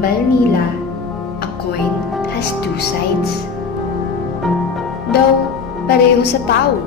hambal nila, a coin has two sides. Daw, pareho sa tao.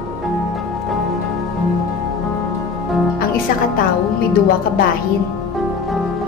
Ang isa ka tao may duwa ka bahin.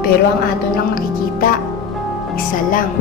Pero ang aton lang nakikita, isa lang.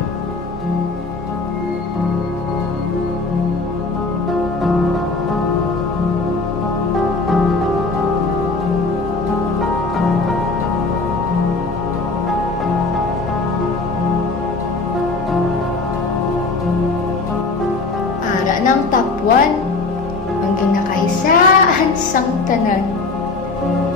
Ginakahisaan sang tanan.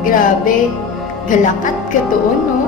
Grabe, galakat ka doon, no?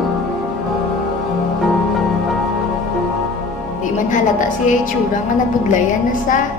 Di man halata siya itsura nga nabudlayan na sa.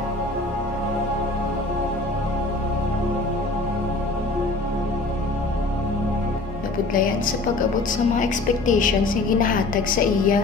Nabudlayan sa pag-abot sa mga expectations nga ginahatag sa iya.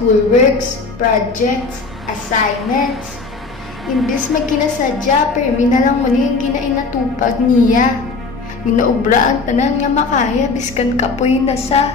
Schoolworks, projects, assignments. Imbis magkinasadya, permi na lang muli ang ginainatupag niya. Ginaubra ang tanan nga makaya, biskan kapoy na sa.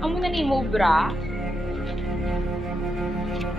Amo na ni mo, bra?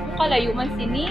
Mukalayo man sini.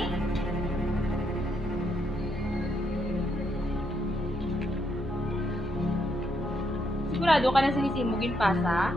Sigurado ka na sinisimugin pasa?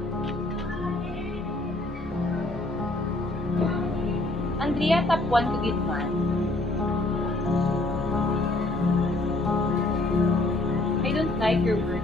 Andrea, top 1 to get man. I don't like your work.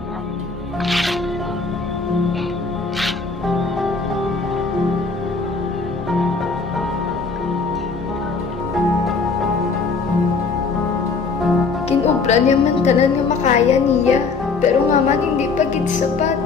Kinubra niya man tanan nga makaya niya. Pero nga man hindi pa gid sapat.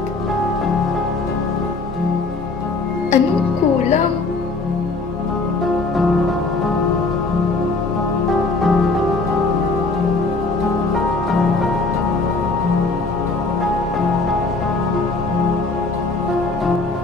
Anong kulang?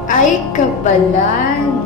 Ay, kabalan.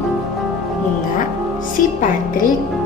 Nga, si Patrick.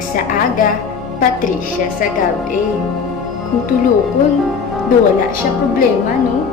Sa aga, Patricia sa gabi. Kung tulukon, do wala siya problema, no?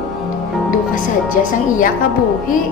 Do kasadya sang iya kabuhi.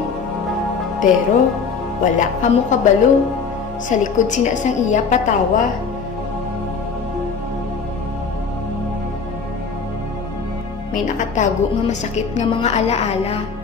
Pero, wala ka mo kabalo. Sa likod sinasang iya patawa. May nakatago nga masakit nga mga alaala.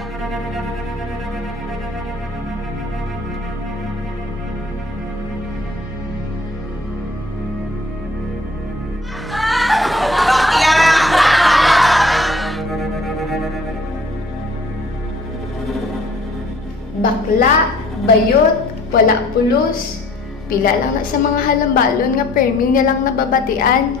Bakla, bayot, wala pulos. Pila lang na sa mga halambalon nga permi nga lang nababatian.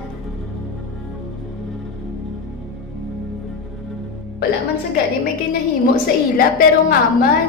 Wala man sa gali may kinahimo sa ila pero ngaman.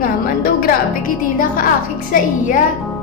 Ngaman daw grabe kitila kaakig sa iya.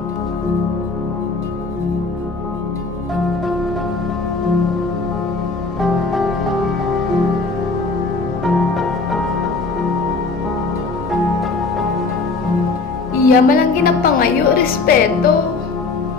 Iya malang ginapangayo, respeto.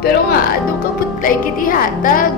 Pero nga, ado ka putlay kiti hatag.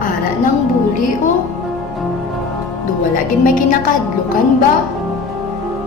Ara ng buli, oh. Duwalagin may kinakadlukan ba?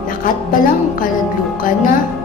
Lakat pa lang kaladlukan na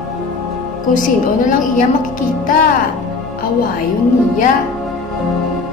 kung sino na lang iya makikita. Awayon niya.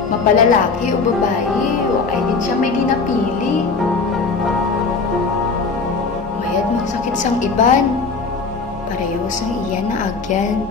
Mapalalaki o babae o ay din siya may ginapili. Mayat mang sakit sang iban. Pareho sang iya na agyan.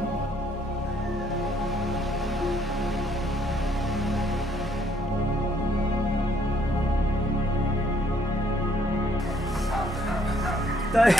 Tay!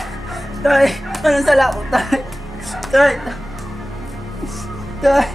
Tay! Anong sala ko, tay? Tay! Tay!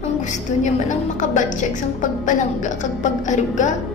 Ang gusto niya man ang makabatsyag sang pagpalangga kag pag-aruga.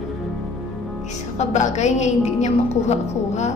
Ka bagay nga hindi niya makuha-kuha.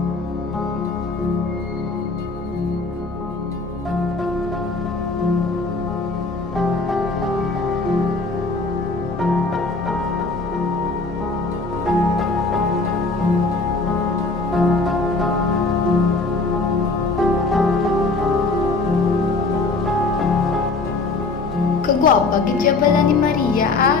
Bala ni Maria ah.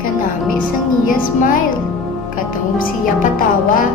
Kanami sang niya smile. Katahom siya patawa.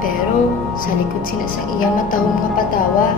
Pero sa likod sina sang iya matahom nga patawa,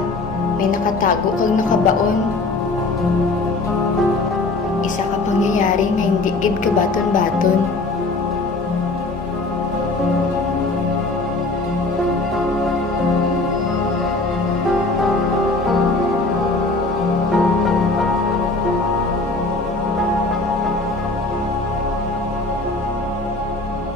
may nakatago kag nakabaon. Isa ka pangyayari nga hindi gid kabaton-baton.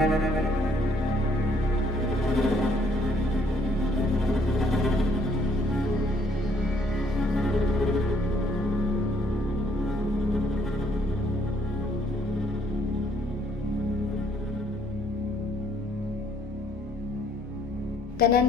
Tanan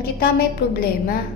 kita may problema.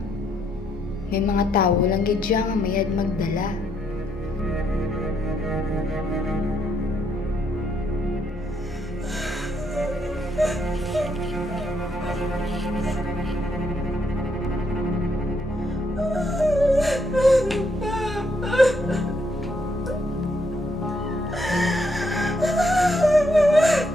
May mga tao lang gid siya nga mayad magdala.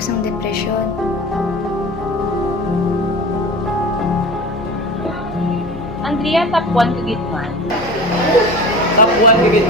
Ko sang depresyon. Andrea, top 1 ka gid man. Top 1 gigit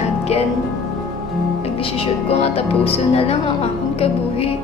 nagyan. Nagdesisyon ko nga tapuso na lang ang akong kabuhi.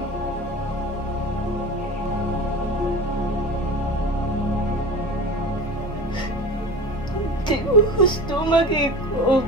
Hindi ko gusto mag-iko.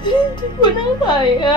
Pero hindi ko na kaya.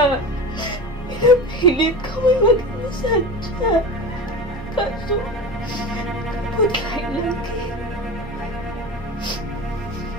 Pinapilit ko may mag-inusan siya. Kaso, kapag kailan kayo.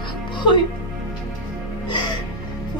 Apoy.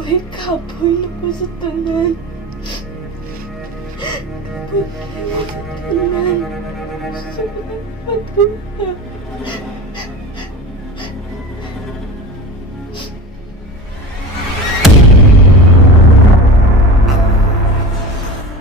Apoy, kapoy na po sa tanan. Apoy, kayo sa tanan. Gusto ko na matuwa.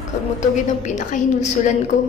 Kagmutugin ang pinakahinulsulan ko.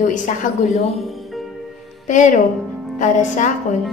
Do isa kagulong. Pero, para sa akon,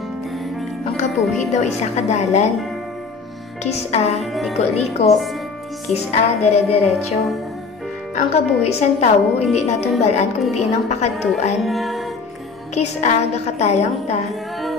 ang kabuhi daw isa kadalan. Kis-a, liko-liko, kis-a, dere-derecho. Ang kabuhi sang tawo, hindi naton balaan kung diin ang pakadtuan. Kis-a, gakatalang ta,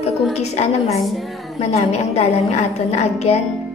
kagkung kis-a naman, manami ang dalan nga aton na agyan.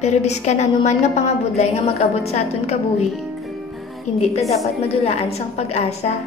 Pero biskan anuman nga pangabudlay nga mag-abot sa aton kabuhi, hindi ta dapat madulaan sang pag-asa.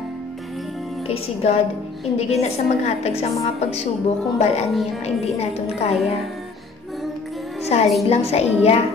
Kay si God, hindi gina sa maghatag sa mga pagsubok kung balaan niya hindi naton kaya. Salig lang sa iya,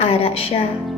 ara siya.